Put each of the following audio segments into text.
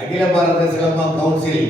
அகில பாரத சிலம்பம் கவுன்சில்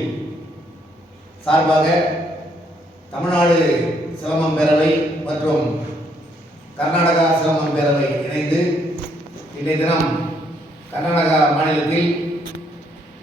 சார்பாக தமிழ்நாடு சிலம்பம் பேரவை மற்றும் கர்நாடகா சிலம்பம் பேரவை இணைந்து இன்றைய தினம் கர்நாடகா மாநிலத்தில்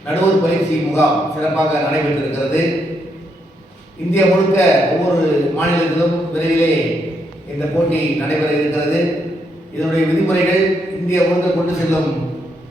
நடுவர் பயிற்சி முகாம் சிறப்பாக நடைபெற்றிருக்கிறது. இந்தியா முழுக்க ஒவ்வொரு மாநிலத்திலும் விரைவிலே இந்த போட்டி நடைபெற இருக்கிறது. இதனுடைய விதிமுறைகள் இந்தியா முழுக்க கொண்டு செல்லும்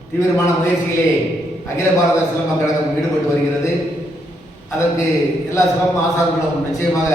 தீவிரமான முயற்சியிலே அகில பாரத சிலம்ப கழகம் ஈடுபட்டு வருகிறது. அதற்கு எல்லா சிலம்ப ஆசான்களும் நிச்சயமாக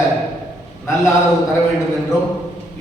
நல்ல ஆதரவு தர வேண்டும் என்றும்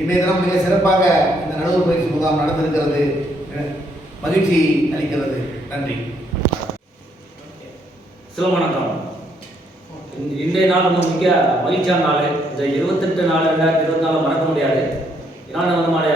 இன்றைய தினம் மிக சிறப்பாக இந்த நடுவர் பயிற்சி முகாம் நடந்திருக்கிறது மகிழ்ச்சி அளிக்கிறது. நன்றி. சில வணக்கம் இன்றைய நாள் ரொம்ப முக்கிய மகிழ்ச்சியான நாள். இந்த இருபத்தெட்டு நாள் ரெண்டாயிரத்தி இருபத்தி நாலு மறக்க முடியாது. நான் நம்முடைய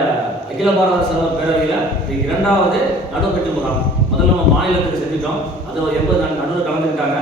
அகில பாரத சிலம்ப பேரவையில் இது இரண்டாவது நடுப்பெற்று முகாம். முதல்ல நம்ம மாநிலத்துக்கு செஞ்சுட்டோம் அது ஒரு எண்பது நாள் நடுவில் கலந்துக்கிட்டாங்க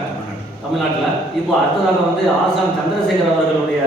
தமிழ்நாட்டில். இப்போ அடுத்ததாக வந்து ஆசாம் சந்திரசேகர் அவர்களுடைய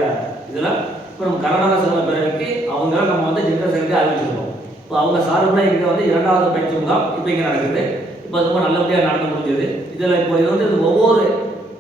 இதில் இப்போ நம்ம கர்நாடக சிலம்ப பேரவைக்கு அவங்க நம்ம வந்து ஜெனரல் செக்ரட்டரி அறிவிச்சிருக்கோம். இப்போ அவங்க சார்பில் இங்கே வந்து இரண்டாவது பயிற்சி முகாம் இப்போ இங்கே நடக்குது. இப்போ ரொம்ப நல்லபடியாக நடந்து முடிஞ்சது. இதில் இப்போ இது வந்து இது ஒவ்வொரு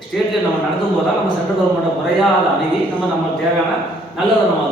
ஸ்டேட்லையும் நம்ம நடத்தும் போது தான் நம்ம சென்ட்ரல் கவர்மெண்ட்டை முறையாக அதை அணுகி நம்ம நம்ம தேவையான நல்லதை நம்ம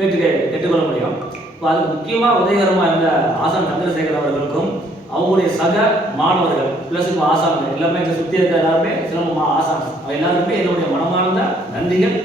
வீட்டுக்கு பேட்டுக்கு முடியும். இப்போ அது முக்கியமாக உதயகரமாக இருந்த ஆசாம் சந்திரசேகர் அவர்களுக்கும் அவங்களுடைய சக மாணவர்கள் ப்ளஸ் இப்போ ஆசாம் எல்லாமே இங்கே சுற்றி இருக்கிற எல்லாருமே சிலம்பமா ஆசாம் அவங்க எல்லாருக்குமே என்னுடைய மனமார்ந்த நன்றிகள்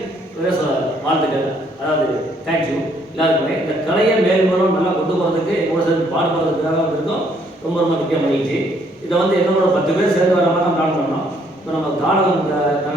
வாழ்த்துக்கள். அதாவது தேங்க்யூ எல்லாருக்குமே இந்த கலையை மேலும் நல்லா கொண்டு போகிறதுக்கு எங்களோட சேர்ந்து பாடுபடுறதுக்காக வந்திருக்கோம் ரொம்ப ரொம்ப முக்கிய மகிழ்ச்சி. இதை வந்து என்னோட பத்து பேர் சேர்ந்து வர மாதிரி தான் பிளான் பண்ணோம். இப்போ நம்ம காலம்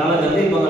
நல்லா கல்வி இப்போ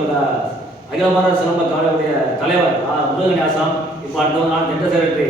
அகில பாரத சிலம்ப காடவுடைய தலைவர் முருகன்யாசம் இப்போ அடுத்த நான் ஜென்ரல் செக்ரட்டரி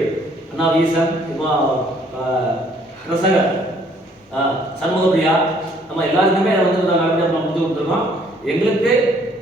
அண்ணா வீசன் இப்போ கிருஷ்ணகர் சண்முகப்பிரியா நம்ம எல்லாருக்குமே வந்து நல்லபடியாக நம்ம கொடுத்து கொடுத்துருக்கோம். எங்களுக்கு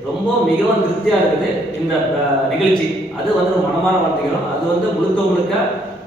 ரொம்ப மிகவும் திருப்தியாக இருக்குது இந்த நிகழ்ச்சி. அது வந்து ஒரு மனமான வார்த்தைகளும் அது வந்து முழுக்க முழுக்க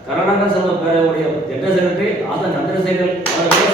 கர்நாடக சிலம்ப பேரவையுடைய ஜெனரல் செக்ரட்டரி ஆசன் சந்திரசேகர் அவர்களே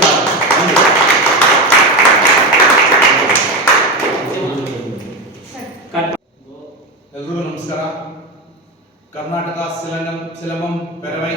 ಕರ್ನಾಟಕ ಸಿಲಂಗಂ ಸಿಲಂಬಂ ಪೆರವೈ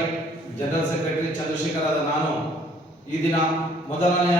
ಜನರಲ್ ಸೆಕ್ರೆಟರಿ ಚಂದ್ರಶೇಖರ್ ನಾನು ಈ ದಿನ ಮೊದಲನೆಯ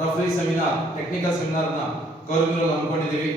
ರಫ್ರಿ ಸೆಮಿನಾರ್, ಟೆಕ್ನಿಕಲ್ ಸೆಮಿನಾರ್ನ ಗೌರವಿಸಲು ಅಂದ್ಕೊಂಡಿದ್ದೀವಿ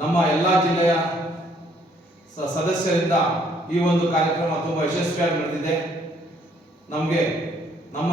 ನಮ್ಮ ಎಲ್ಲ ಜಿಲ್ಲೆಯ ಸದಸ್ಯರಿಂದ ಈ ಒಂದು ಕಾರ್ಯಕ್ರಮ ತುಂಬ ಯಶಸ್ವಿಯಾಗಿ ನಡೆದಿದೆ. ನಮಗೆ ನಮ್ಮ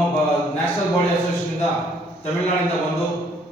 ನ್ಯಾಷನಲ್ ಬಾಡಿ ಅಸೋಸಿಯೇಷನಿಂದ ತಮಿಳುನಾಡಿಂದ ಬಂದು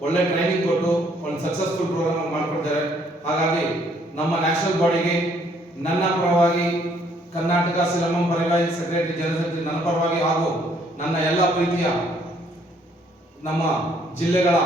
ಒಳ್ಳೆ ಟ್ರೈನಿಂಗ್ ಕೊಟ್ಟು ಒಂದು ಸಕ್ಸಸ್ಫುಲ್ ಪ್ರೋಗ್ರಾಮ್ ಮಾಡಿಕೊಡ್ತಾರೆ. ಹಾಗಾಗಿ ನಮ್ಮ ನ್ಯಾಷನಲ್ ಬಾಡಿಗೆ ನನ್ನ ಪರವಾಗಿ ಕರ್ನಾಟಕ ಸಿಲಂಬಂ ಪರಿವಾರ ಸೆಕ್ರೆಟರಿ ಜನರಲ್ ಸೆಕ್ರೆಟರಿ ನನ್ನ ಪರವಾಗಿ ಹಾಗೂ ನನ್ನ ಎಲ್ಲ ಪ್ರೀತಿಯ ನಮ್ಮ ಜಿಲ್ಲೆಗಳ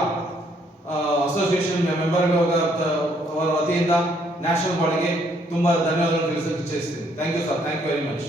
ಅಸೋಸಿಯೇಷನ್ ಮೆಂಬರ್ಗಳ ಅವರ ವತಿಯಿಂದ ನ್ಯಾಷನಲ್ ಬಾಡಿಗೆ ತುಂಬ ಧನ್ಯವಾದಗಳು ತಿಳಿಸಲು ಇಚ್ಛಿಸ್ತೀನಿ thank you sir thank you very much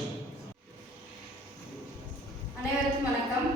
அனைவருக்கும் வணக்கம்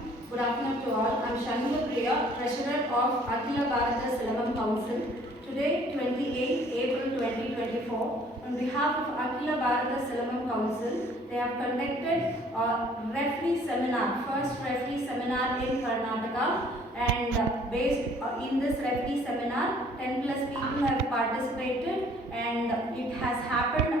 good afternoon to all I'm Shanmuga Priya treasurer of Akhila Bharatha Silambam council today 28 April 2024 on behalf of Akhila Bharata Silambam Council they have conducted a referee seminar first referee seminar in Karnataka and uh, based uh, in this referee seminar 10 plus people have participated and it has happened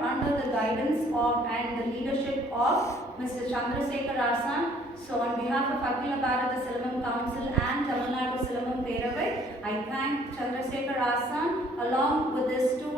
under the guidance of and the leadership of Mr. Chandrasekhar Asan. So on behalf of Akhila Bharata Silambam Council and Tamil Nadu Silambam Peravai, I thank Chandrasekhar Asan along with the students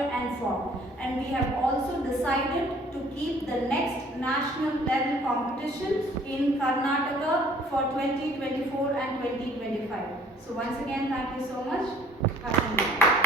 and form. And we have also decided to keep the next national level competition in Karnataka for 2024 and 2025. So once again, thank you so much.